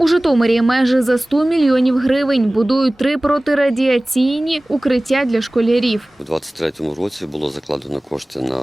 У Житомирі майже за 100 мільйонів гривень будують три протирадіаційні укриття для школярів. У 2023 році було закладено кошти на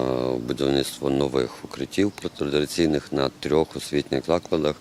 будівництво нових укриттів протирадіаційних на трьох освітніх закладах.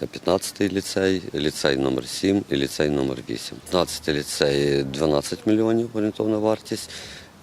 Це 15-й ліцей, ліцей номер 7 і ліцей номер 8. 15-й ліцей 12 мільйонів орієнтовна вартість.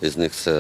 Із них це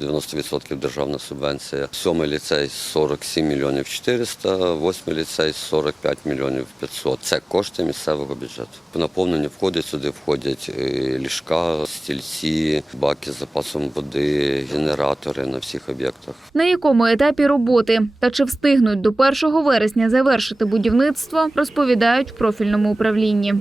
90% державна субвенція. Сьомий ліцей 47 мільйонів 400, восьмий ліцей 45 мільйонів 500. Це кошти місцевого бюджету. По наповненню входить сюди входять е, ліжка, стільці, баки з запасом води, генератори на всіх об'єктах. На якому етапі роботи та чи встигнуть до 1 вересня завершити будівництво, розповідають в профільному управлінні.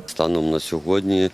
Станом на сьогодні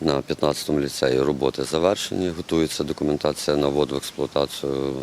на 15-му ліцеї роботи завершені, готується документація на воду в експлуатацію,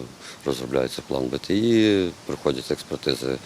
розробляється план БТІ, проходять експертизи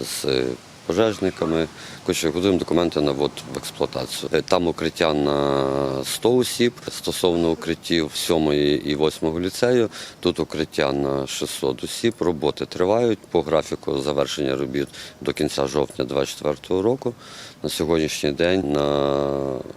з пожежниками. Коротше, готуємо документи на ввод в експлуатацію. Е, Там укриття на 100 осіб стосовно укриттів 7 і 8 ліцею. Тут укриття на 600 осіб. Роботи тривають по графіку завершення робіт до кінця жовтня 2024 року. На сьогоднішній день на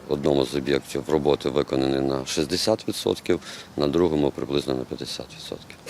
одному з об'єктів роботи виконані на 60%, на другому приблизно на 50%.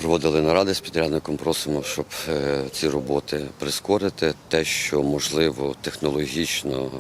Проводили наради з підрядником, просимо, щоб е, ці роботи прискорити. Те, що можливо технологічно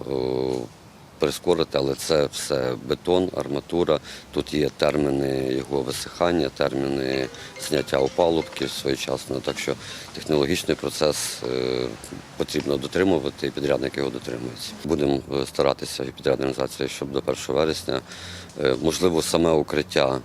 прискорити, але це все бетон, арматура. Тут є терміни його висихання, терміни зняття опалубки своєчасно. Так що технологічний процес е, потрібно дотримувати, і підрядник його дотримується. Будемо е, старатися і підрядна щоб до 1 вересня, е, можливо, саме укриття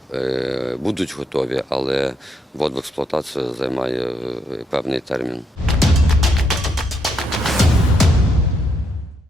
будуть готові, але ввод в експлуатацію займає певний термін.